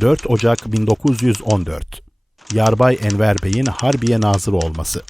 4 Ocak 1914 Yarbay Enver Bey'in Harbiye Nazırı olması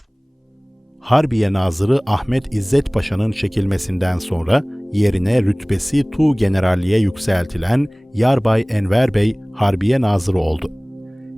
Harbiye Nazırı Ahmet İzzet Paşa'nın çekilmesinden sonra yerine rütbesi Tu Generalliğe yükseltilen Yarbay Enver Bey Harbiye Nazırı oldu.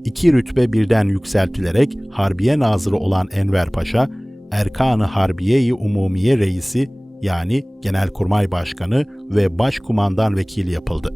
İki rütbe birden yükseltilerek Harbiye Nazırı olan Enver Paşa, Erkan-ı Harbiye-i Umumiye Reisi yani Genelkurmay Başkanı ve Başkumandan Vekili yapıldı.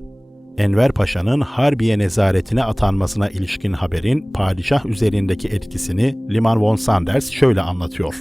Enver Paşa'nın Harbiye nezaretine atanmasına ilişkin haberin padişah üzerindeki etkisini Liman von Sanders şöyle anlatıyor.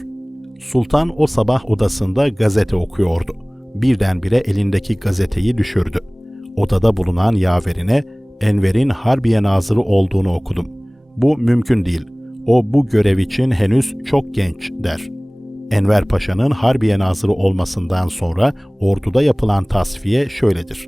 Sultan o sabah odasında gazete okuyordu. Birdenbire elindeki gazeteyi düşürdü. Odada bulunan yaverine Enver'in Harbiye Nazırı olduğunu okudum. Bu mümkün değil. O bu görev için henüz çok genç der. Enver Paşa'nın Harbiye Nazırı olmasından sonra orduda yapılan tasfiye şöyledir.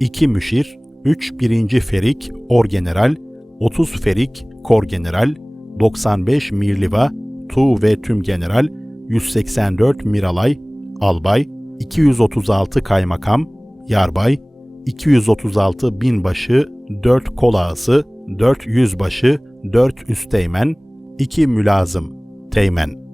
2 müşir, 3 birinci ferik, orgeneral, 30 ferik, korgeneral, 95 mirliva, tu ve tüm general, 184 miralay, albay, 236 kaymakam, yarbay, 236 binbaşı, 4 kol ağası, 4 yüzbaşı, 4 üsteğmen, 2 mülazım, teğmen.